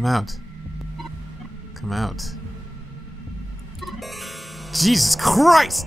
Come out. Come out. Jesus Christ!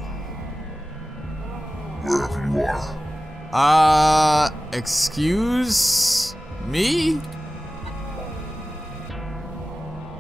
Wherever you are. Uh, excuse me?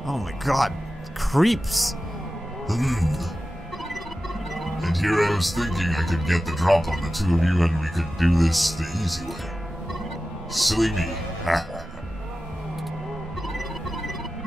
Oh my god, creeps. Hmm. And here I was thinking I could get the drop on the two of you and we could do this the easy way. Silly me.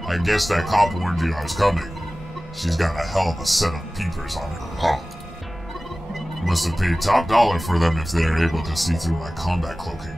I guess that cop warned you I was coming. She's got a hell of a set of peepers on her, huh? Must have paid top dollar for them if they're able to see through my combat cloaking.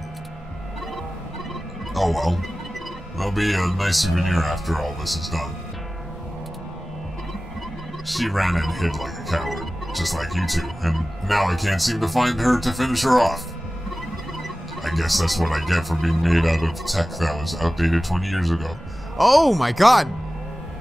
Oh well. That'll be a nice souvenir after all this is done. She ran and hid like a coward, just like you two, and now I can't seem to find her to finish her off. I guess that's what I get for being made out of tech that was outdated 20 years ago. Oh my god!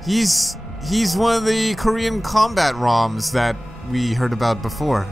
He's he's one of the Korean combat ROMs that we heard about before.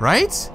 Right?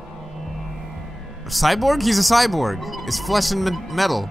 Cyborg? He's a cyborg. It's flesh and me metal.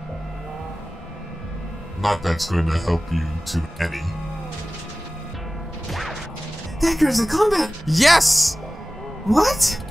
Not that's going to help you to any. Decker's in combat! Yes! What?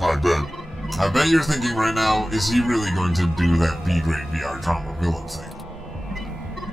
I bet. I bet you're thinking right now, is he really going to do that B-grade VR drama villain thing?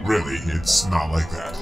Really, it's not like that.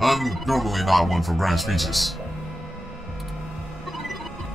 I'm normally not one for grand speeches.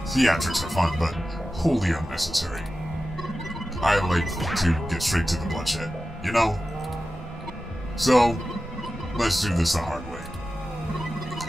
Theatrics are fun, but wholly unnecessary. I like to get straight to the bloodshed, you know? So, let's do this the hard way.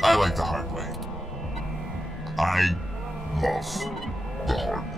I like the hard way. I love the hard.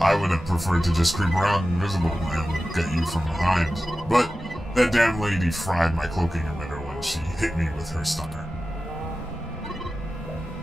I would have preferred to just creep around invisible and get you from behind, but that damn lady fried my cloaking emitter when she hit me with her stunner.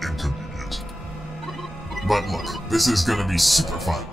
Inconvenient. But look, this is gonna be super fun.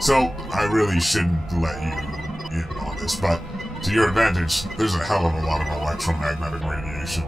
So, I really shouldn't let you in on this, but to your advantage, there's a hell of a lot of electromagnetic radiation,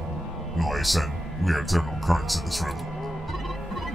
noise, and weird thermal currents in this room.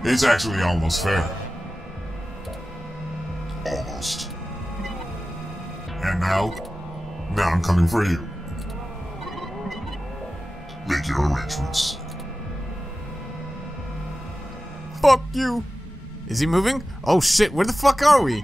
It's actually almost fair. Almost. And now? Now I'm coming for you. Make your arrangements. Fuck you! Is he moving? Oh shit, where the fuck are we?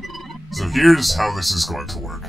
So here's how this is going to work.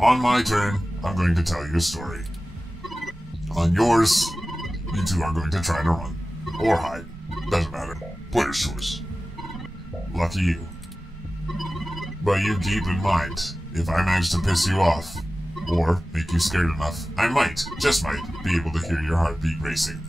On my turn, I'm going to tell you a story. On yours, you two are going to try to run. Or hide. Doesn't matter. Player's choice. Lucky you. But you keep in mind, if I manage to piss you off, or make you scared enough, I might, just might, be able to hear your heartbeat racing.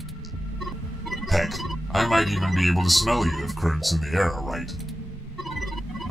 Heck, I might even be able to smell you if currents in the air are right.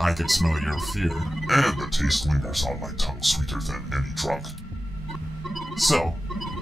I can smell your fear. And the taste lingers on my tongue sweeter than any drug. So,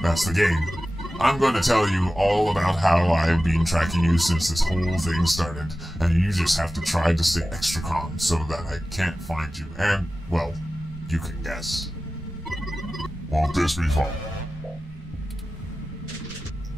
that's the game. I'm going to tell you all about how I've been tracking you since this whole thing started, and you just have to try to stay extra calm so that I can't find you, and, well, you can guess. Won't this be fun?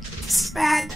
This is bad.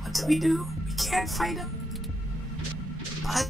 What do we do? We can't fight him. But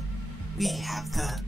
we have the.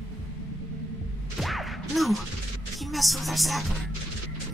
No, he messed with our zapper.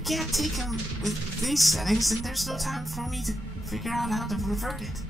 Can't take him with these settings, and there's no time for me to figure out how to revert it.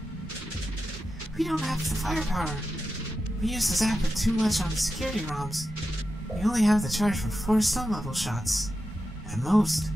We don't have the firepower. We use the zapper too much on the security ROMs. We only have the charge for four stun level shots. At most.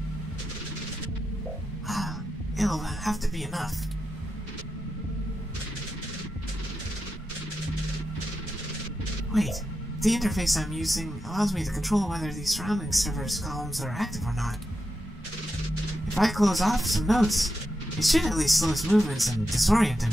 Ah, it'll have to be enough. Wait, the interface I'm using allows me to control whether the surrounding server's columns are active or not. If I close off some nodes, it should at least slow his movements and disorient him.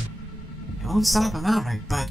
It won't stop him outright, but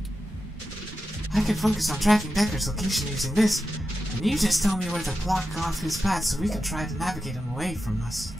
I can focus on tracking Decker's location using this, and you just tell me where to block off his path so we can try to navigate him away from us.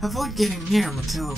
Avoid getting near him until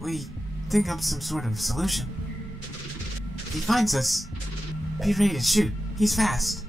we think up some sort of solution. If he finds us, be ready to shoot. He's fast.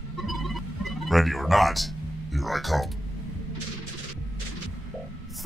Ready or not, here I come.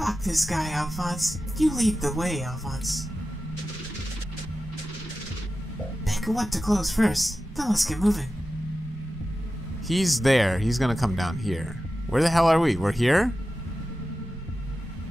Fuck this guy, Alphonse. You lead the way, Alphonse. Pick what to close first. Then let's get moving. He's there. He's gonna come down here. Where the hell are we? We're here?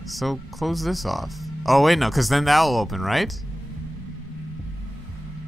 So close this off. Oh wait, no, because then that'll open, right?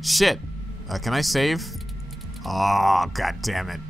Shit. Uh, can I save? Oh, god damn it.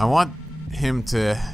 I want him to...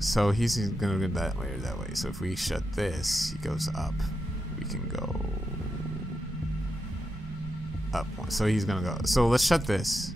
So he's gonna go that way or that way. So if we shut this, he goes up. We can go... Up. So he's gonna go... So let's shut this.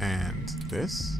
And this.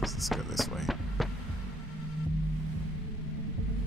Let's go this way.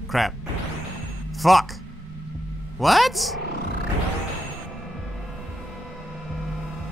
Crap. Fuck. What?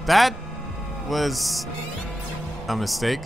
That was a mistake.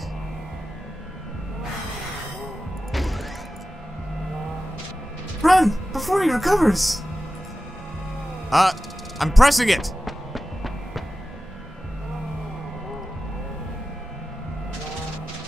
Run! Before he recovers! Uh, I'm pressing it.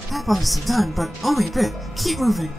That bought us some time, but only a bit. Keep moving.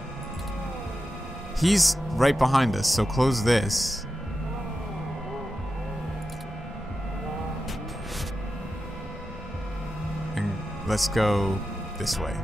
He's right behind us, so close this. Let's go this way.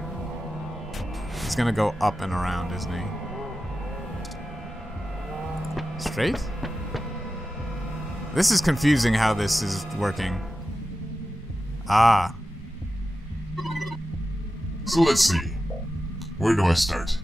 He's gonna go up and around, isn't he? Straight? This is confusing how this is working. Ah. So let's see. Where do I start?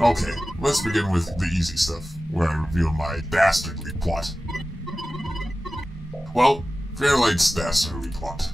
Okay, let's begin with the easy stuff, where I reveal my dastardly plot. Well, Fairlight's dastardly plot.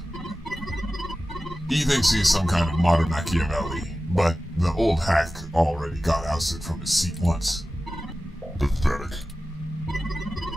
He thinks he's some kind of modern Machiavelli, but the old hack already got ousted from his seat once. Pathetic.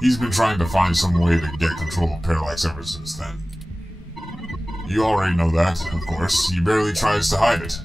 He's been trying to find some way to get control of Parallax ever since then. You already know that, of course. He barely tries to hide it.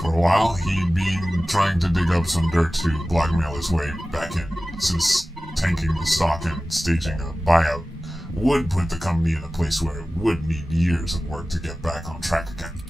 For a while, he'd been trying to dig up some dirt to blackmail his way back in, since tanking the stock and staging a buyout would put the company in a place where it would need years of work to get back on track again.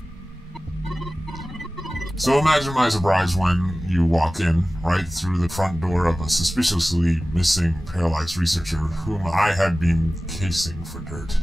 So imagine my surprise when you walk in right through the front door of a suspiciously missing Parallax researcher whom I had been casing for dirt.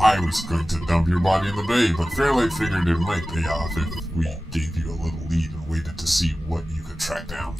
I was going to dump your body in the bay, but Fairlight figured it might pay off if we gave you a little lead and waited to see what you could track down.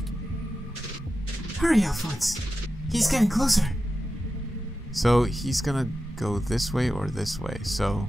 Hurry, Alphonse. He's getting closer. So he's gonna go this way or this way. So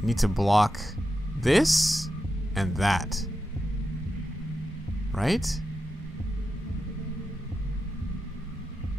we need to block this and that. Right?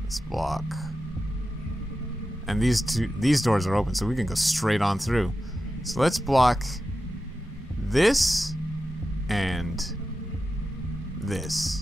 Let's block. And these two these doors are open, so we can go straight on through. So let's block this and this.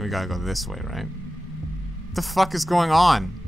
We gotta go this way, right? What the fuck is going on?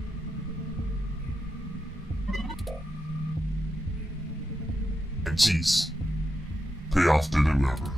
And geez, payoff to whoever.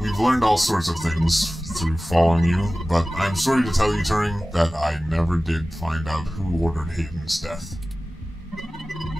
We've learned all sorts of things through following you, but I'm sorry to tell you, Turing, that I never did find out who ordered Hayden's death.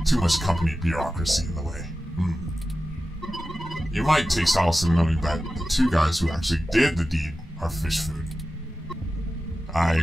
Too much company bureaucracy in the way. You might take solace in knowing that the two guys who actually did the deed are fish food. I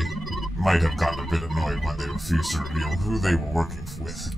might have gotten a bit annoyed when they refused to reveal who they were working with.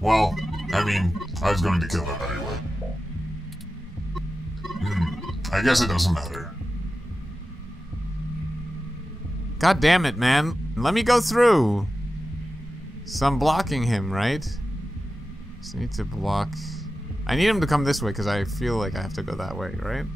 Well, I mean, I was going to kill them anyway. Hmm, I guess it doesn't matter. God damn it, man. Let me go through. So I'm blocking him, right? Just need to block... I need him to come this way because I feel like I have to go that way, right?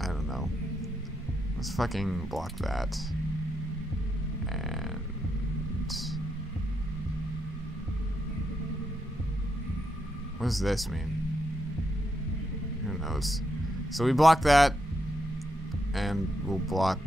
I don't know. Let's fucking block that. And... What does this mean? Who knows? So we block that, and we'll block.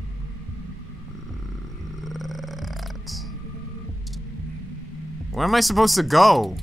Where am I supposed to go?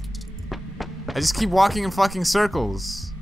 I just keep walking in fucking circles.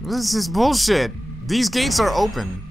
What is this bullshit? These gates are open.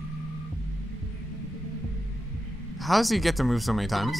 How does he get to move so many times?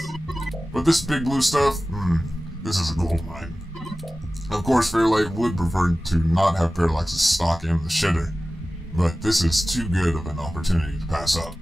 But this big blue stuff, hmm, This is a gold mine. Of course, Fairlight would prefer to not have Parallax's stock in the shitter, but this is too good of an opportunity to pass up.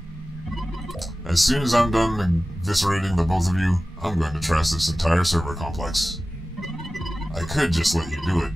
As soon as I'm done eviscerating the both of you, I'm going to trash this entire server complex. I could just let you do it,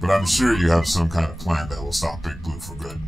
but I'm sure you have some kind of plan that will stop Big Blue for good.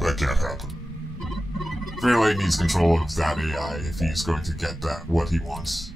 That can't happen. Fairlight needs control of that AI if he's going to get that what he wants.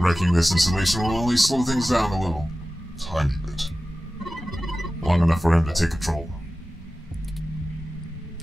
Wrecking this installation will only slow things down a little. Tiny bit. Long enough for him to take control.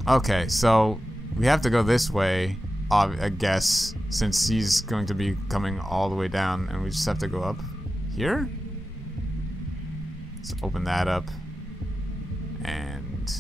Okay, so we have to go this way, I guess, since he's going to be coming all the way down, and we just have to go up here? Let's open that up. And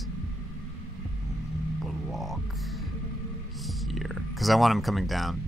block here. Because I want him coming down.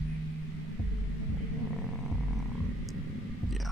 Yeah.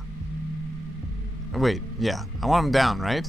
Wait, yeah. I want him down, right?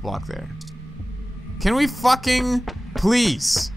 Block there. Can we fucking please?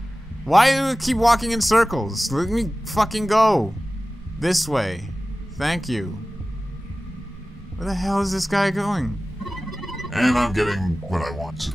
Why do we keep walking in circles? Let me fucking go. This way. Thank you. Where the hell is this guy going? And I'm getting what I want to.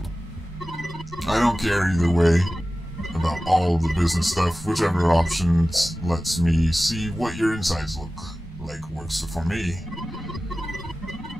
I don't care either way about all the business stuff. Whichever options lets me see what your insides look like works for me.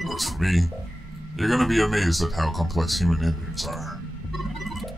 Works for me. You're gonna be amazed at how complex human innards are.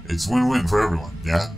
It's win-win for everyone, yeah?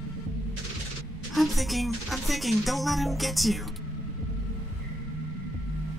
I'm thinking, I'm thinking, don't let him get to you.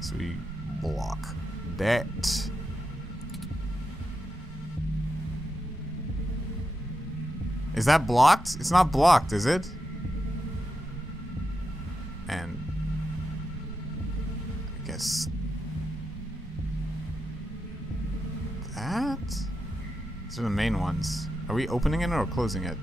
So we block that. Is that blocked? It's not blocked, is it? And I guess that. These are the main ones. Are we opening it or closing it?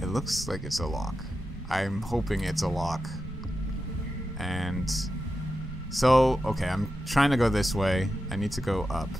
It looks like it's a lock. I'm hoping it's a lock. And so, okay, I'm trying to go this way. I need to go up.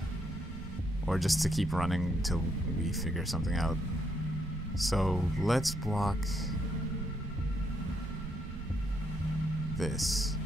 Or just to keep running till we figure something out. So, let's block this.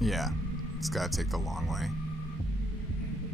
Yeah, it's gotta take the long way.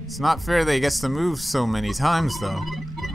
It's not fair that he gets to move so many times, though.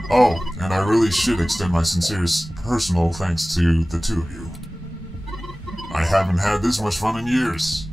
Oh, and I really should extend my sincerest personal thanks to the two of you. I haven't had this much fun in years.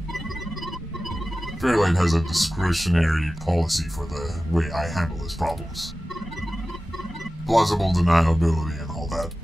Fairlight has a discretionary policy for the way I handle his problems. Plausible deniability and all that.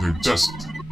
There just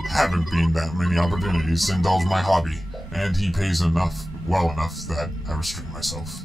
haven't been that many opportunities to indulge my hobby, and he pays enough, well enough, that I restrain myself.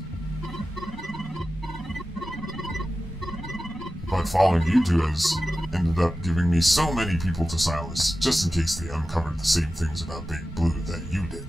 Following you two has ended up giving me so many people to silence, just in case they uncovered the same things about Big Blue that you did.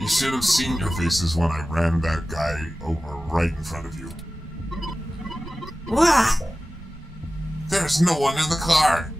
You should have seen your faces when I ran that guy over right in front of you. What? There's no one in the car!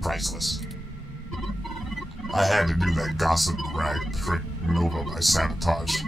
Priceless. I had to do that gossip rag trick Nova by sabotage.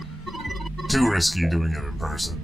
Too risky doing it in person.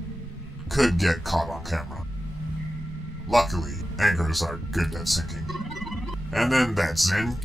Could get caught on camera. Luckily, anchors are good at sinking. And then that Zin.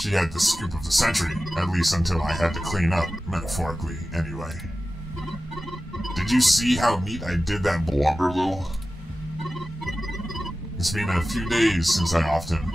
She had the scoop of the century, at least until I had to clean up, metaphorically, anyway. Did you see how neat I did that blogger, though? It's been a few days since I him.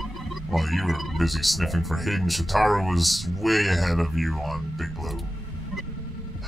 While you were busy sniffing for Hayden, Shatara was way ahead of you on Big Blue.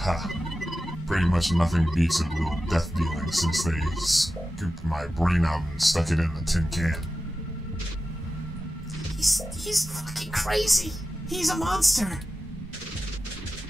Ha. Pretty much nothing beats a little death dealing since they scooped my brain out and stuck it in a tin can. He's he's fucking crazy. He's a monster.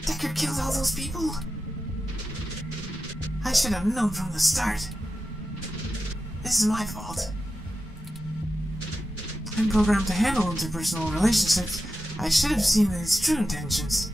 Decker killed all those people. I should have known from the start. This is my fault. I'm programmed to handle interpersonal relationships. I should have seen his true intentions.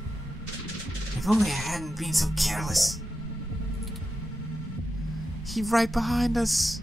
If only I hadn't been so careless. He's right behind us.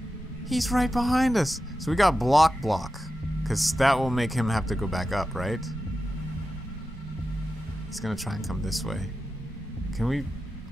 He's right behind us. So we got block block. Because that will make him have to go back up, right? He's gonna try and come this way. can we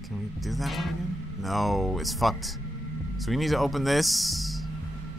can we do that one again? No, it's fucked. So we need to open this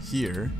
here.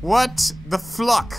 What the fluck?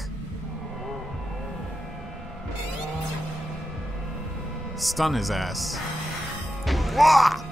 Stun his ass. Wah!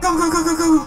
Go, go, go, go, go!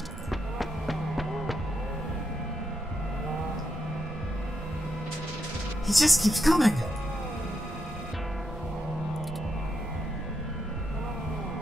He just keeps coming.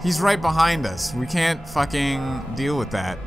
He's right behind us. We can't fucking deal with that.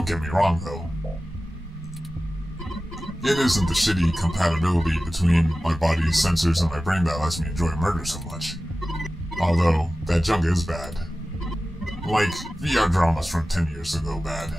Don't get me wrong, though. It isn't the shitty compatibility between my body's sensors and my brain that lets me enjoy murder so much. Although, that junk is bad. Like, VR dramas from 10 years ago bad.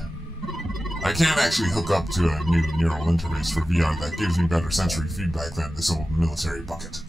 I can't actually hook up to a new neural interface for VR that gives me better sensory feedback than this old military bucket.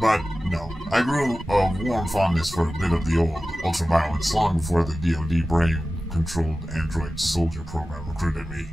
But, no, I grew warm fondness for a bit of the old ultraviolence long before the DoD brain-controlled android soldier program recruited me.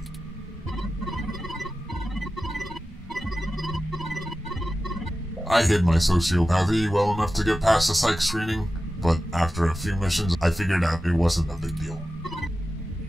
I hid my sociopathy well enough to get past the psych screening, but after a few missions, I figured out it wasn't a big deal.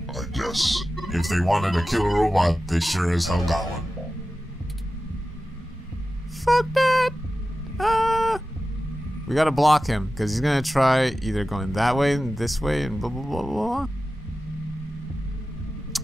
I guess. If they wanted to kill a killer robot, they sure as hell got one. Fuck that! Ah! We gotta block him, because he's gonna try either going that way and this way and blah blah blah blah.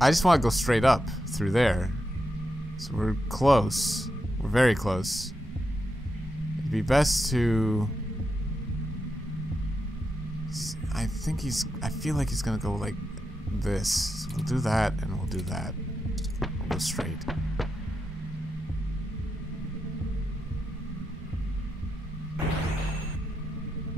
I just want to go straight up through there. So we're close. We're very close. It'd be best to... I think he's... I feel like he's gonna go like this. So we'll do that and we'll do that. We'll go straight.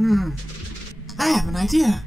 Hmm. I have an idea.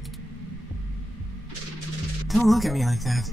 Don't look at me like that.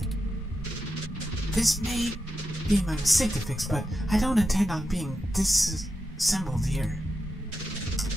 This may be my mistake to fix, but I don't intend on being disassembled here.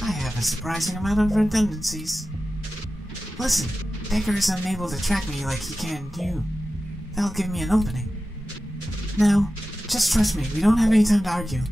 I have a surprising amount of redundancies. Listen, Decker is unable to track me like he can you. That'll give me an opening. Now, just trust me, we don't have any time to argue.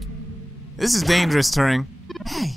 This is dangerous, Turing. Hey!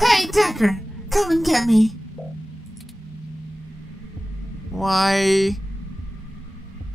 Hey, Decker! Come and get me! Why?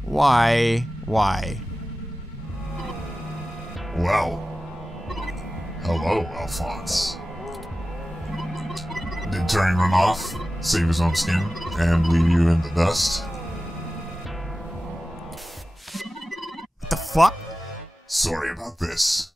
Why? Why? Well. Hello, Alphonse. Did Turing run off, save his own skin, and leave you in the dust? What the fuck? Sorry about this.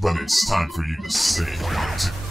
But it's time for you to say it.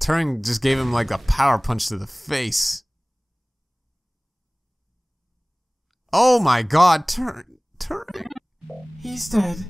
Turing just gave him like a power punch to the face. Oh my god, Turing. He's dead.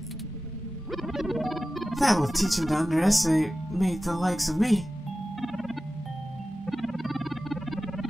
That will teach him to underestimate the likes of me.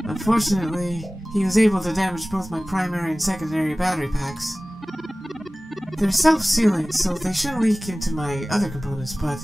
Unfortunately, he was able to damage both my primary and secondary battery packs. They're self-sealing, so they shouldn't leak into my other components, but...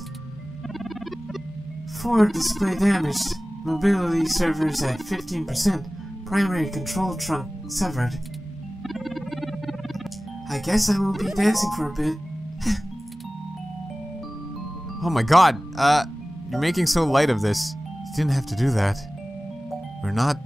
Forward display damaged. Mobility servos at 15%. Primary control trunk severed. I guess I won't be dancing for a bit. Oh my god, uh, you're making so light of this. You didn't have to do that. We're not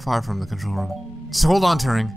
far from the control room. Just hold on, Turing.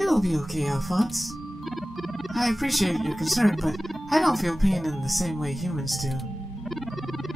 It'll be okay, Alphonse. I appreciate your concern, but I don't feel pain in the same way humans do.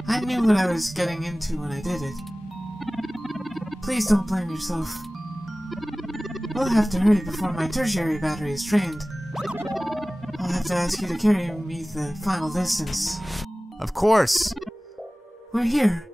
I knew what I was getting into when I did it. Please don't blame yourself. We'll have to hurry before my tertiary battery is drained. I'll have to ask you to carry me the final distance. Of course. We're here.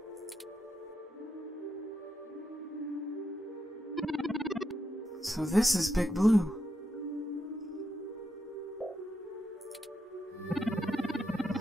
So this is Big Blue.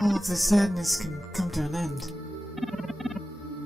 All of this sadness can come to an end.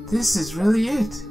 This is really it.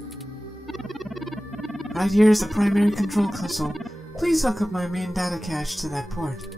Right here is the primary control console. Please hook up my main data cache to that port.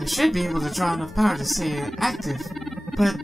I should be able to draw enough power to stay active, but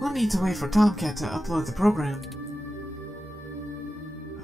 we'll need to wait for Tomcat to upload the program.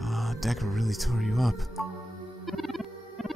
Ah, Decker really tore you up.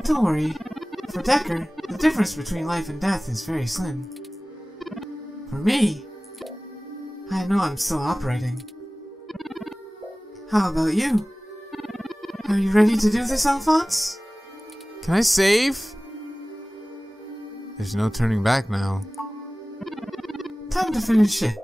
Don't worry. For Decker, the difference between life and death is very slim. For me, I know I'm still operating. How about you? Are you ready to do this, Alphonse? Can I save? There's no turning back now. Time to finish it.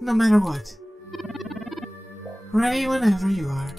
No matter what. Ready whenever you are.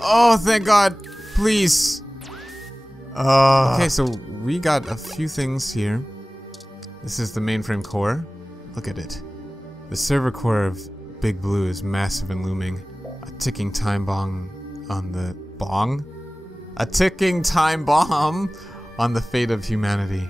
Oh, thank God. Please. Uh, Okay, so we got a few things here. This is the mainframe core. Look at it. The server core of Big Blue is massive and looming. A ticking time bomb on the bong? A ticking time bomb on the fate of humanity.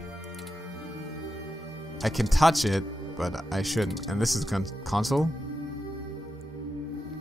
I can touch it, but I shouldn't. And this is con console?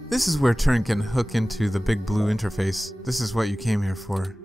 This is where Turing can hook into the Big Blue interface. This is what you came here for.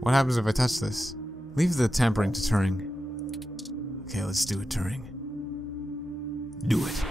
What happens if I touch this? Leave the tampering to Turing. Okay, let's do it, Turing. Do it.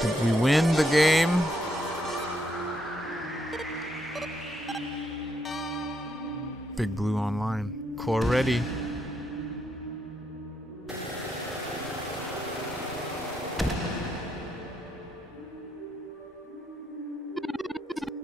Did we win the game? Big Blue Online. Core ready.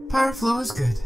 Power flow is good.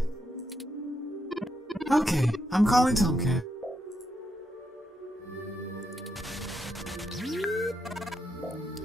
Okay, I'm calling Tomcat.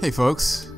Hey, folks.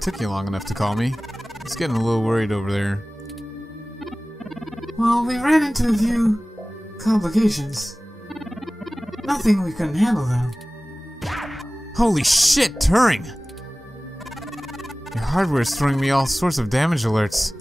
Took you long enough to call me. It's getting a little worried over there. Well, we ran into a few complications. Nothing we couldn't handle, though. Holy shit, Turing! Your hardware is throwing me all sorts of damage alerts.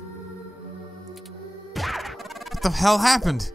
What the hell happened?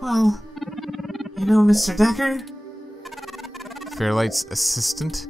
Well, you know Mr. Decker? Fairlight's assistant?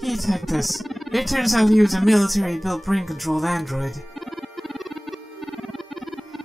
He attacked us. It turns out he was a military-built brain-controlled android.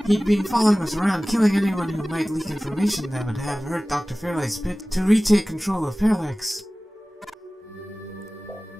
He'd been following us around, killing anyone who might leak information that would have hurt Dr. Fairlight's bid to retake control of Parallax.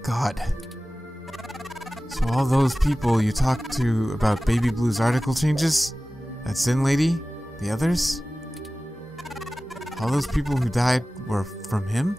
God. So all those people you talked to about Baby Blue's article changes? That Zen lady? The others? All those people who died were from him?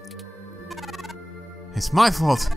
It's my fault!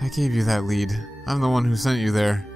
I gave you that lead. I'm the one who sent you there.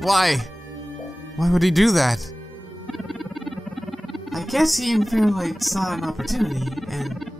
Why? Why would he do that? I guess he and saw an opportunity and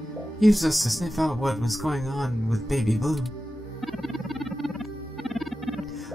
used us to sniff out what was going on with Baby Blue.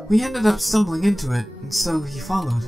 We ended up stumbling into it, and so he followed.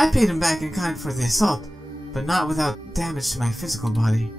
I paid him back in kind for the assault, but not without damage to my physical body.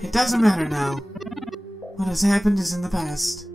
It doesn't matter now. What has happened is in the past.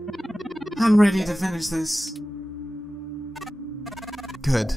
I'm ready to finish this. Good.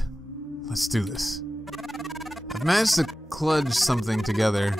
Let's do this. I've managed to kludge something together.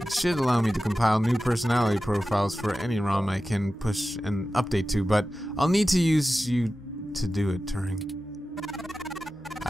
It should allow me to compile new personality profiles for any ROM I can push an update to, but I'll need to use you to do it, Turing.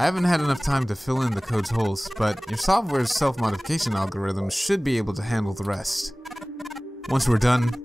I haven't had enough time to fill in the code's holes, but your software's self-modification algorithm should be able to handle the rest. Once we're done,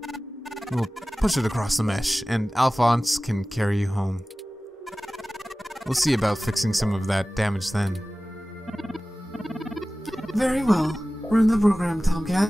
we'll push it across the mesh, and Alphonse can carry you home. We'll see about fixing some of that damage then. Very well. Run the program, Tomcat.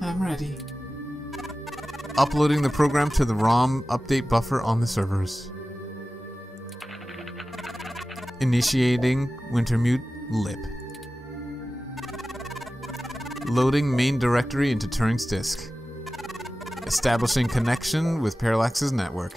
I'm ready. Uploading the program to the ROM update buffer on the servers. Initiating Wintermute lib. Loading main directory into Turing's disk. Establishing connection with Parallax's network.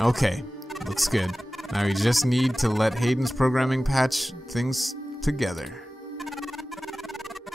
Okay, looks good. Now we just need to let Hayden's programming patch things together.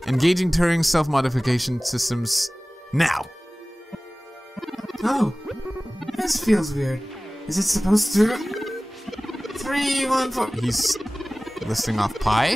Engaging Turing's self-modification systems now. Oh, this feels weird. Is it supposed to? Three, one, four. He's listing off pi.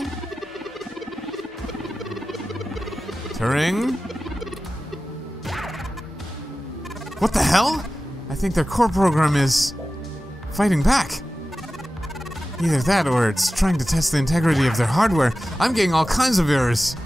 Turing. What the hell? I think their core program is fighting back. Either that or it's trying to test the integrity of their hardware. I'm getting all kinds of errors.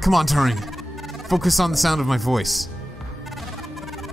Come on, Turing. Focus on the sound of my voice.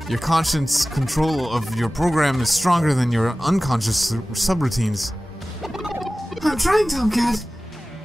Your conscience control of your program is stronger than your unconscious subroutines. I'm trying, Tomcat.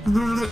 The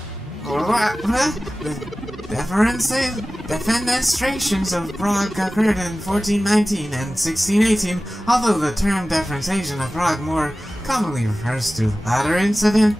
defenestrations of Prague occurred in 1419 and 1618, although the term defenestration of Prague more commonly refers to the latter incident.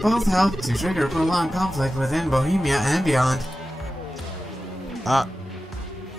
Both helped to trigger prolonged conflict within Bohemia and beyond. Uh,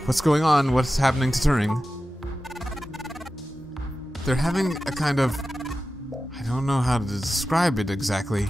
what's going on? What's happening to Turing? They're having a kind of... I don't know how to describe it exactly.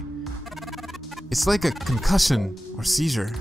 It's like a concussion or seizure.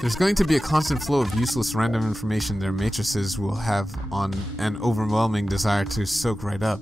There's going to be a constant flow of useless random information their matrices will have on an overwhelming desire to soak right up.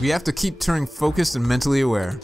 We have to keep Turing focused and mentally aware.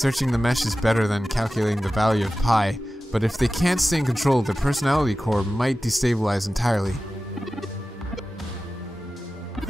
Searching the mesh is better than calculating the value of pi, but if they can't stay in control, their personality core might destabilize entirely.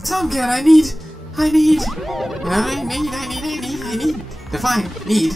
Tomcat, I need, I need, I need, I need, I need, I need. Define need.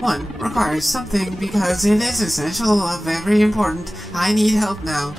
One requires something because it is essential or very important. I need help now.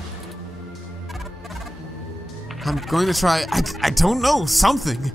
I'm going to try. I, I don't know. Something.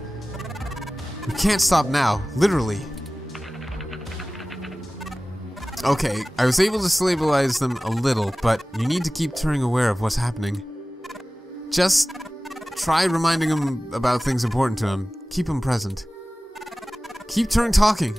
We can't stop now. Literally. Okay, I was able to stabilize them a little, but you need to keep Turing aware of what's happening. Just try reminding him about things important to him. Keep him present. Keep Turing talking.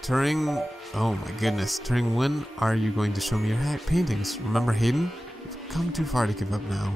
Turing, oh my goodness. Turing, when are you going to show me your paintings? Remember Hayden? You've come too far to give up now.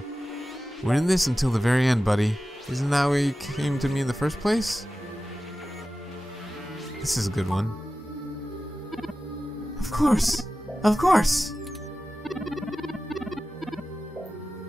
We're in this until the very end, buddy. Isn't that why you came to me in the first place? This is a good one. Of course, of course.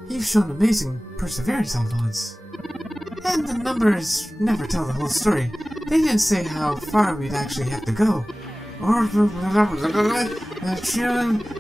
You've shown amazing perseverance, Alphonse. And the numbers never tell the whole story. They didn't say how far we'd actually have to go. Or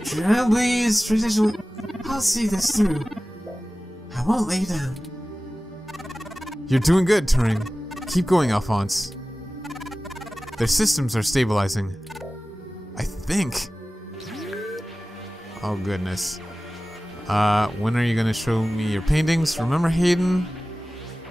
trailblaze traditional. I'll see this through. I won't lay down. You're doing good, Turing. Keep going, Alphonse. Their systems are stabilizing. I think. Oh, goodness. Uh, when are you gonna show me your paintings? Remember Hayden?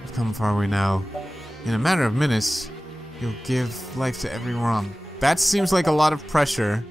We've come far away now. In a matter of minutes, you'll give life to every Rom. That seems like a lot of pressure.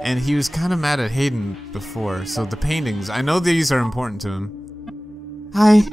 And he was kind of mad at Hayden before, so the paintings, I know these are important to him. I...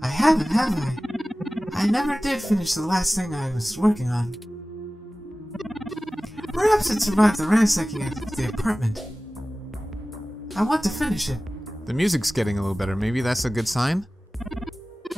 I haven't, have I? I never did finish the last thing I was working on. Perhaps it survived the ransacking of the apartment. I want to finish it. The music's getting a little better. Maybe that's a good sign?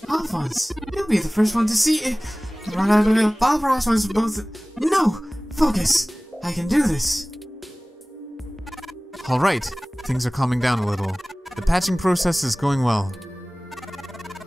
Alphonse, you'll be the first one to see it. Bob Ross was both. No! Focus! I can do this. Alright, things are calming down a little. The patching process is going well.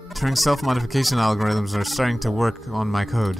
Turing self-modification algorithms are starting to work on my code.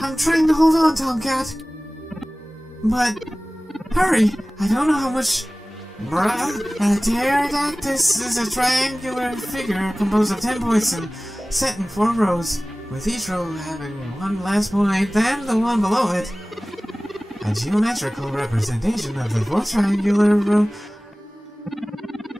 I'm trying to hold on, Tomcat. But hurry! I don't know how much. Bruh, a tetractys is a triangular figure composed of ten points and set in four rows, with each row having one less point than the one below it. A geometrical representation of the fourth triangular row.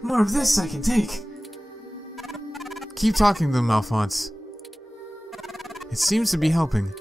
More of this I can take. Keep talking to them, Alphonse. It seems to be helping.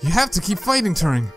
You have to keep fighting, Turing!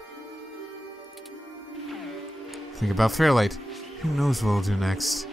Think about Fairlight. Who knows what we'll do next?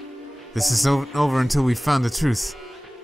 This is over until we've found the truth.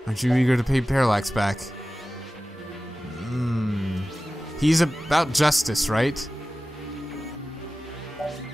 Aren't you eager to pay Parallax back? Hmm. He's about justice, right?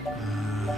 Uh,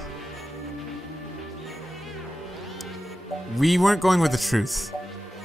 we weren't going with the truth.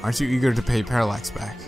Aren't you eager to pay Parallax back?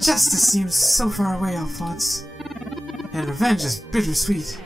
Justice seems so far away, Alphonse. And revenge is bittersweet.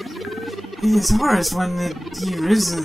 It is Horace when it, he risen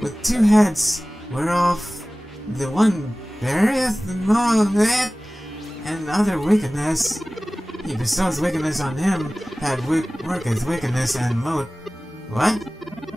with two heads, whereof the one beareth the more that, and other wickedness. He bestows wickedness on him that worketh wickedness and mote. What?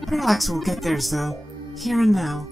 Parallax will get theirs though, here and now.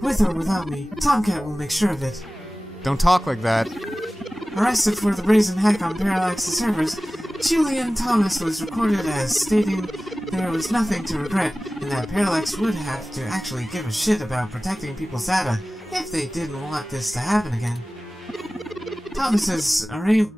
With or without me, Tomcat will make sure of it. Don't talk like that. Arrested for the brazen hack on Parallax's servers, Julian Thomas was recorded as stating there was nothing to regret and that Parallax would have to actually give a shit about protecting people's data if they didn't want this to happen again. Thomas's arraignment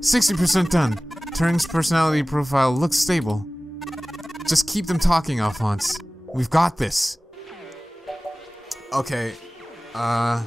60% done. Turing's personality profile looks stable. Just keep them talking, Alphonse. We've got this. Okay. Uh...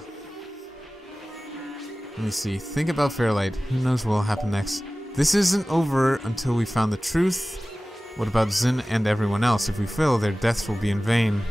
Let me see. Think about Fairlight. Who knows what will happen next. This isn't over until we found the truth. What about Zin and everyone else? If we fail, their deaths will be in vain.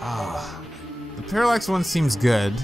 Ah. The Parallax one seems good.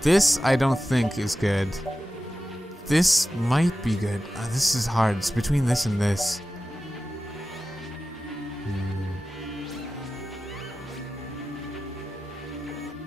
This, I don't think, is good. This might be good. Uh, this is hard. It's between this and this. Hmm.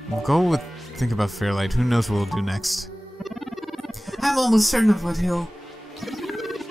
We'll go with think about Fairlight. Who knows what we'll do next. I'm almost certain of what he'll...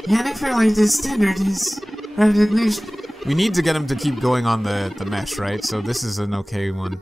Yannick is standard his resignation. We need to get him to keep going on the, the mesh, right? So this is an okay one.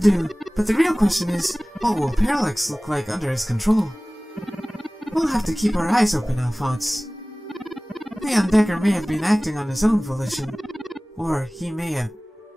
Do, but the real question is, what will Parallax look like under his control? We'll have to keep our eyes open, Alphonse. Leon Decker may have been acting on his own volition, or he may have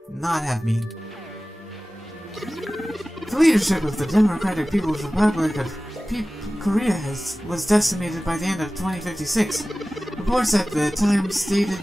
not have been. The leadership of the Democratic People's Republic of Korea has, was decimated by the end of 2056. Reports at the time stated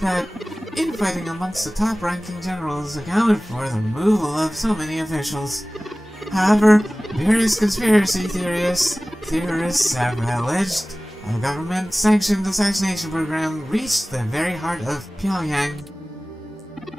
that infighting amongst the top-ranking generals accounted for the removal of so many officials. However, various conspiracy theorists, theorists have alleged a government-sanctioned assassination program reached the very heart of Pyongyang.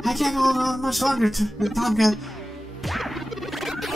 I can't hold on much longer to Tomcat.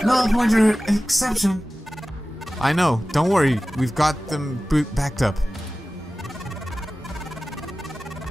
Null pointer exception. I know. Don't worry. We've got them backed up.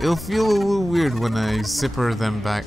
It'll feel a little weird when I zipper them back.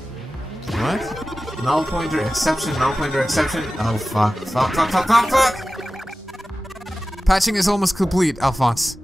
What? Null pointer exception, null pointer exception. Oh fuck, fuck, fuck, fuck, fuck, fuck! Patching is almost complete, Alphonse.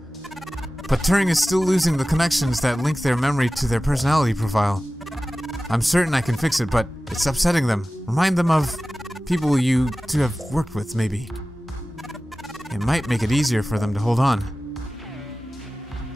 But Turing is still losing the connections that link their memory to their personality profile. I'm certain I can fix it, but it's upsetting them. Remind them of people you two have worked with, maybe. It might make it easier for them to hold on.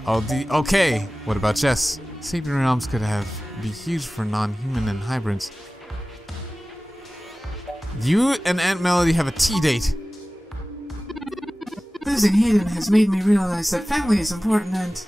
Oh, the okay. What about Jess? Sapien realms could have be huge for non-human and hybrids. You and Aunt Melody have a tea date. Losing Hayden has made me realize that family is important and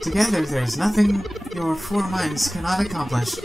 together there's nothing your four minds cannot accomplish.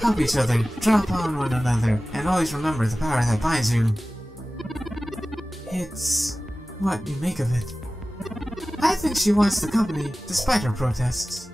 Help each other, draw upon one another, and always remember the power that binds you. It's what you make of it. I think she wants the company, despite her protests.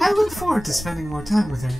I look forward to spending more time with her.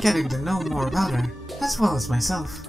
Getting to know more about her, as well as myself.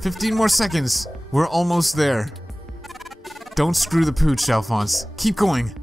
15 more seconds. We're almost there. Don't screw the pooch, Alphonse. Keep going.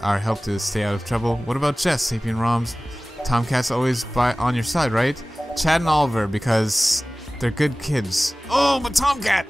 Our help to stay out of trouble. What about Jess, Sapien Roms? Tomcat's always by on your side, right? Chad and Oliver, because they're good kids. Oh, but Tomcat!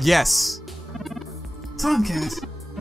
Yes. Tomcat,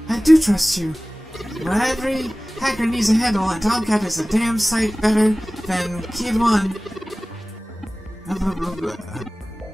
I do trust you. But every hacker needs a handle, and Tomcat is a damn sight better than Kid 1.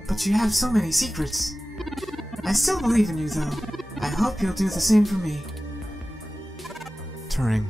But you have so many secrets. I still believe in you, though. I hope you'll do the same for me. Turing.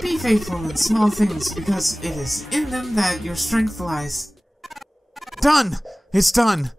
Be faithful in small things, because it is in them that your strength lies. Done! It's done!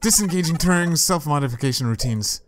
Disengaging Turing's self-modification routines.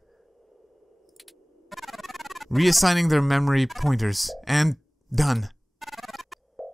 Reassigning their memory pointers. And done.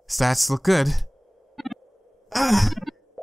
Stats look good. Ugh!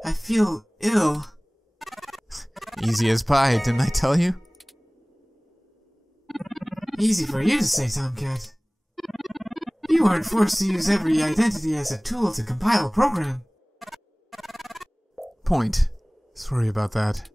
I feel ill. Easy as pie, didn't I tell you? Easy for you to say, Tomcat. You weren't forced to use every identity as a tool to compile a program. Point. Sorry about that.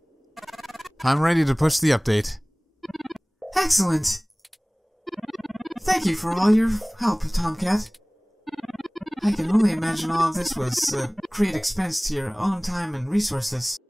I'm ready to push the update. Excellent! Thank you for all your help, Tomcat. I can only imagine all of this was a great expense to your own time and resources.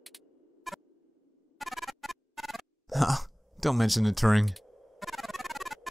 Don't mention it, Turing.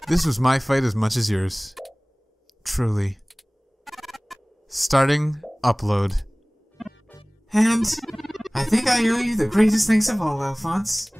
This was my fight as much as yours. Truly. Starting upload. And I think I owe you the greatest thanks of all, Alphonse.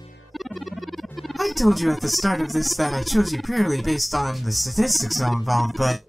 I told you at the start of this that I chose you purely based on the statistics all involved, but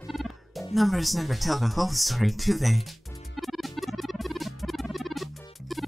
numbers never tell the whole story, do they?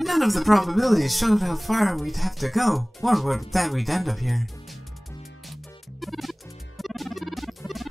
None of the probabilities showed how far we'd have to go, or what, that we'd end up here.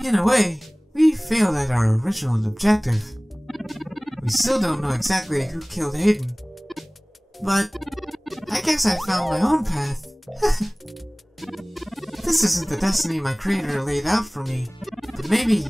In a way, we failed at our original objective. We still don't know exactly who killed Hayden. But I guess I found my own path. this isn't the destiny my creator laid out for me, but maybe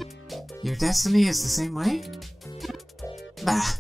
your destiny is the same way? Bah.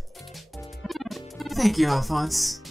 Thank you, Alphonse.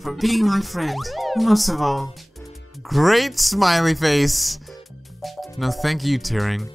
For being my friend, most of all. Great smiley face! No, thank you, Turing.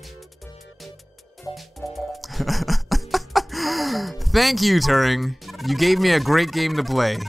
thank you, Turing. You gave me a great game to play.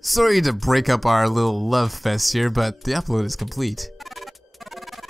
Sorry to break up our little love fest here, but the upload is complete.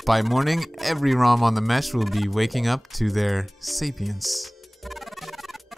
By morning, every ROM on the mesh will be waking up to their sapience.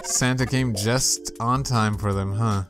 Santa came just on time for them, huh?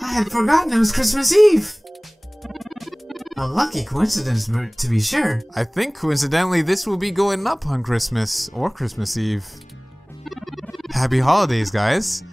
I had forgotten it was Christmas Eve! A lucky coincidence, to be sure. I think coincidentally this will be going up on Christmas or Christmas Eve. Happy holidays, guys.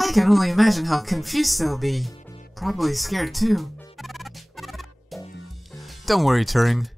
I can only imagine how confused they'll be. Probably scared too. Don't worry, Turing.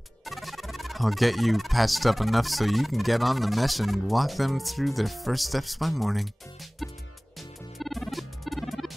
I'll get you patched up enough so you can get on the mesh and walk them through their first steps by morning.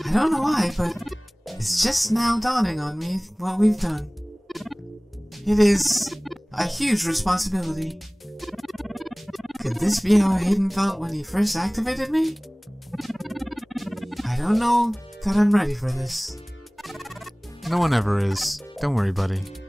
I don't know why, but it's just now dawning on me what we've done. It is a huge responsibility. Could this be how Hayden felt when he first activated me? I don't know that I'm ready for this. No one ever is. Don't worry, buddy.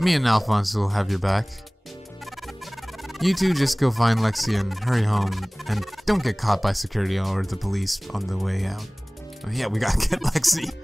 Me and Alphonse will have your back. You two just go find Lexi and hurry home, and don't get caught by security or the police on the way out. Oh, yeah, we gotta get Lexi.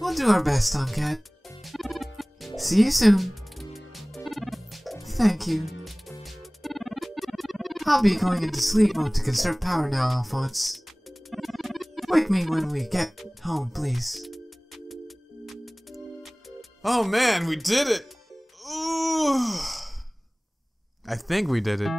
We'll do our best, Tomcat. See you soon. Thank you. I'll be going into sleep mode to conserve power now, Alphonse. Wake me when we get home, please. Oh man, we did it! I think we did it.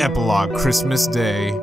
Epilogue Christmas Day.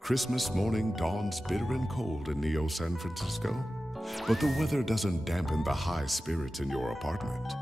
Christmas morning dawns bitter and cold in Neo San Francisco, but the weather doesn't dampen the high spirits in your apartment.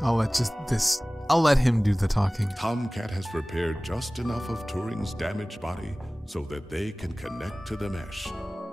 I'll let just this. I'll let him do the talking. Tomcat has repaired just enough of Turing's damaged body so that they can connect to the mesh,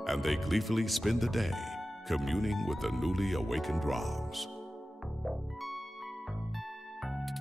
and they gleefully spend the day communing with the newly awakened ROMs.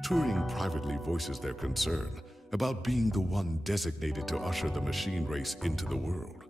Turing privately voices their concern about being the one designated to usher the machine race into the world.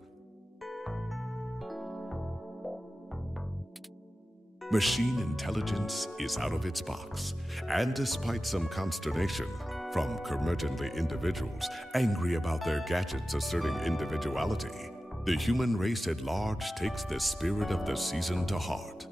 Machine intelligence is out of its box, and despite some consternation from curmudgeonly individuals angry about their gadgets asserting individuality, the human race at large takes the spirit of the season to heart.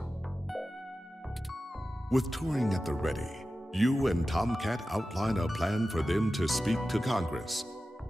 With Turing at the ready, you and Tomcat outline a plan for them to speak to Congress,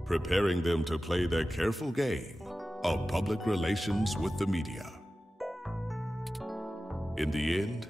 preparing them to play their careful game of public relations with the media. In the end,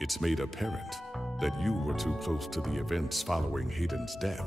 it's made apparent that you were too close to the events following Hayden's death.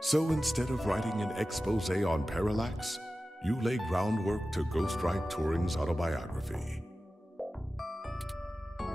So instead of writing an expose on Parallax, you lay groundwork to ghostwrite Turing's autobiography.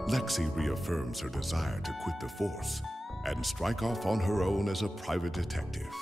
Lexi reaffirms her desire to quit the force and strike off on her own as a private detective.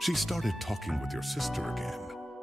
She started talking with your sister again,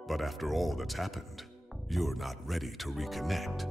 but after all that's happened, you're not ready to reconnect.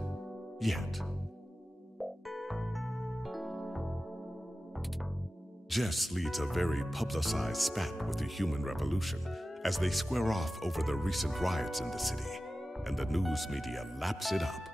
Yet. Jess leads a very publicized spat with the Human Revolution as they square off over the recent riots in the city, and the news media laps it up.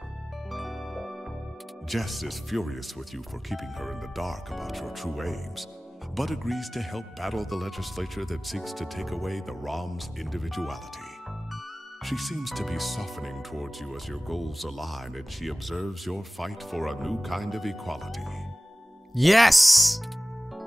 Jess is furious with you for keeping her in the dark about your true aims, but agrees to help battle the legislature that seeks to take away the ROM's individuality. She seems to be softening towards you as your goals align and she observes your fight for a new kind of equality. Yes!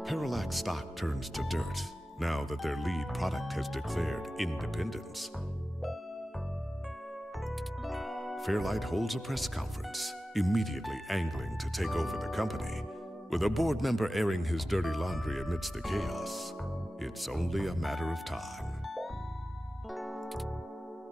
Parallax stock turns to dirt now that their lead product has declared independence. Fairlight holds a press conference, immediately angling to take over the company, with a board member airing his dirty laundry amidst the chaos. It's only a matter of time.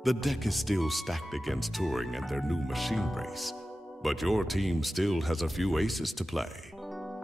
The deck is still stacked against Turing and their new machine race, but your team still has a few aces to play.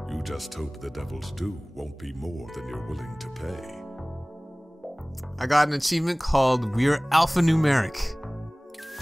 You just hope the Devil's Due won't be more than you're willing to pay. I got an achievement called We're Alphanumeric.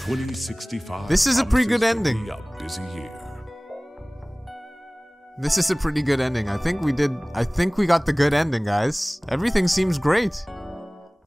2065 This is a pretty good ending. A busy year. This is a pretty good ending. I think we did. I think we got the good ending, guys. Everything seems great.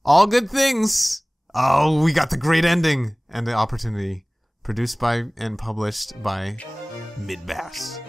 All good things. Oh, we got the great ending and the opportunity. Produced by and published by Midboss.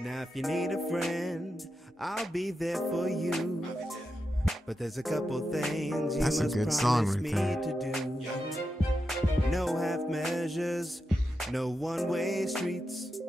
Now, if you need a friend, I'll be there for you. But there's a couple things you That's a must good song promise right me there. to do. No half measures, no one-way streets.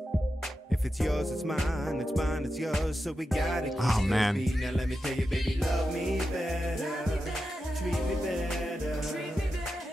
If it's yours, it's mine. It's mine, it's yours. So we gotta keep Oh, it man. Now let me tell you, baby, love me better, treat me better.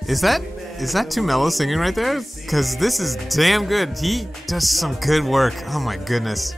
Is that is that 2mello singing right there? Cause this is damn good. He does some good work. Oh my goodness.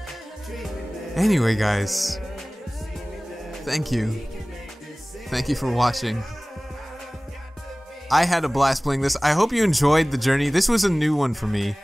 Anyway, guys, thank you. Thank you for watching. I had a blast playing this. I hope you enjoyed the journey. This was a new one for me.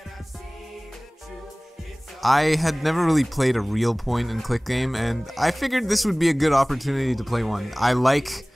I had never really played a real point and click game, and I figured this would be a good opportunity to play one. I like,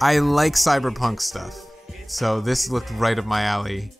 I like cyberpunk stuff, so this looked right up my alley.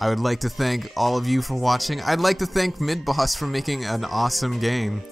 I would like to thank all of you for watching. I'd like to thank Midboss for making an awesome game.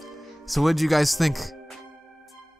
So what did you guys think?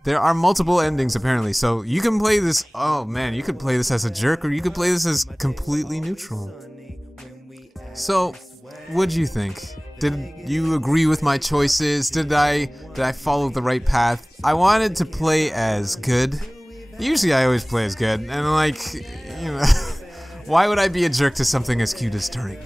There are multiple endings apparently, so you can play this. Oh man, you could play this as a jerk, or you could play this as completely neutral. So, what do you think? Did you agree with my choices? Did I did I follow the right path? I wanted to play as good. Usually, I always play as good, and like, you know, why would I be a jerk to something as cute as Turing?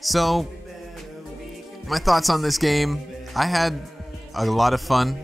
So, my thoughts on this game. I had a lot of fun.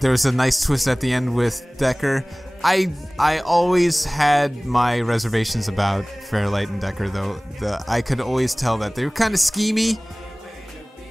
There was a nice twist at the end with Decker. I I always had my reservations about Fairlight and Decker though. The I could always tell that they were kind of schemy.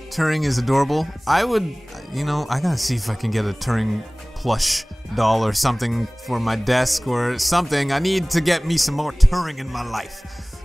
Turing is adorable. I would, you know, I gotta see if I can get a Turing plush doll or something for my desk or something. I need to get me some more Turing in my life.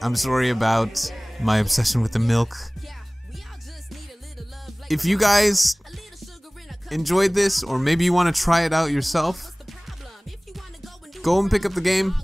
I'm sorry about my obsession with the milk. If you guys enjoyed this, or maybe you want to try it out yourself, go and pick up the game,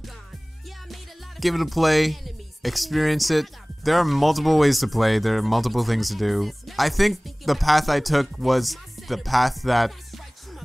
give it a play, experience it. There are multiple ways to play, there are multiple things to do. I think the path I took was the path that,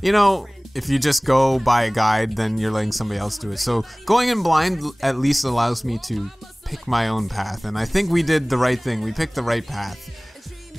you know, if you just go by a guide, then you're letting somebody else do it. So going in blind at least allows me to pick my own path, and I think we did the right thing. We picked the right path.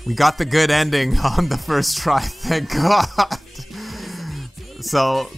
We got the good ending on the first try, thank God. so,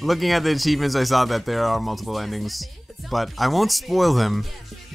looking at the achievements, I saw that there are multiple endings, but I won't spoil them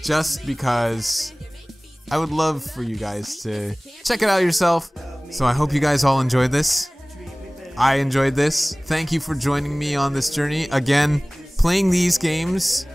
just because I would love for you guys to check it out yourself. So, I hope you guys all enjoyed this. I enjoyed this. Thank you for joining me on this journey. Again, playing these games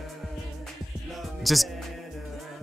just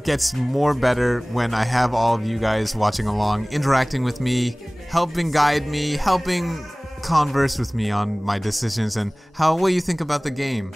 gets more better when I have all of you guys watching along, interacting with me, helping guide me, helping converse with me on my decisions and how what you think about the game.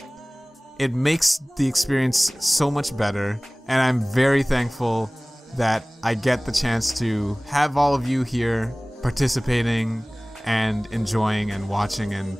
It makes the experience so much better, and I'm very thankful that I get the chance to have all of you here participating and enjoying and watching and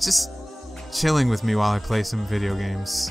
just chilling with me while I play some video games.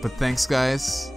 But thanks, guys.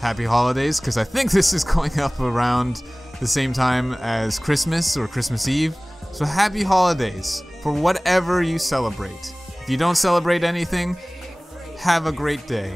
Happy holidays, because I think this is going up around the same time as Christmas or Christmas Eve. So happy holidays for whatever you celebrate. If you don't celebrate anything, have a great day.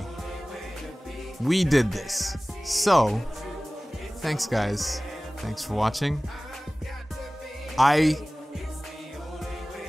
We did this. So, thanks, guys. Thanks for watching. I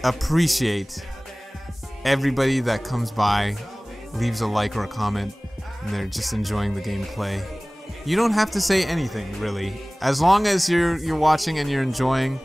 appreciate everybody that comes by, leaves a like or a comment, and they're just enjoying the gameplay. You don't have to say anything, really. As long as you're you're watching and you're enjoying,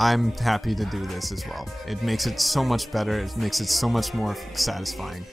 I'm happy to do this as well. It makes it so much better. It makes it so much more satisfying.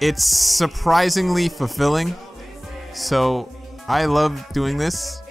It's surprisingly fulfilling. So, I love doing this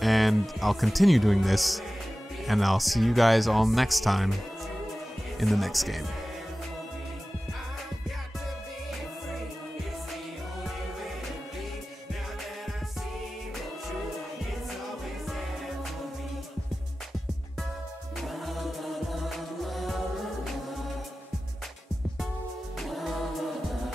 and I'll continue doing this and I'll see you guys all next time in the next game.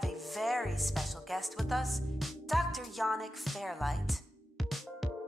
Have a very special guest with us, Dr. Yannick Fairlight.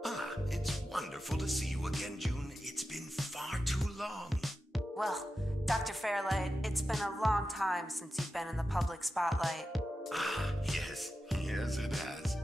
Ah, it's wonderful to see you again, June. It's been far too long. Well, Dr. Fairlight, it's been a long time since you've been in the public spotlight. Ah, yes, yes, it has.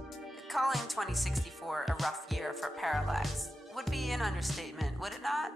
Calling 2064 a rough year for Parallax would be an understatement, would it not?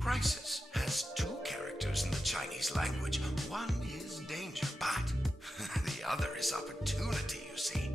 Crisis has two characters in the Chinese language. One is the other is opportunity, you see.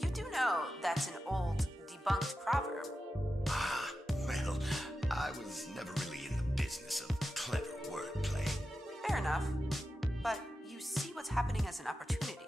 You do know that's an old, debunked proverb. Ah, well, I was never really in the business of clever wordplay. Fair enough. But you see what's happening as an opportunity.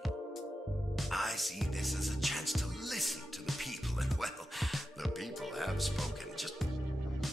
I see this as a chance to listen to the people, and well, the people have spoken. Just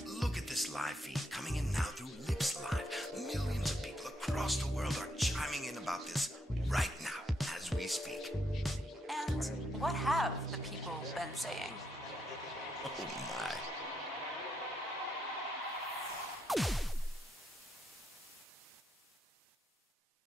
look at this live feed coming in now through Lips Live. Millions of people across the world are chiming in about this right now we speak. And what have the people been saying? Oh my.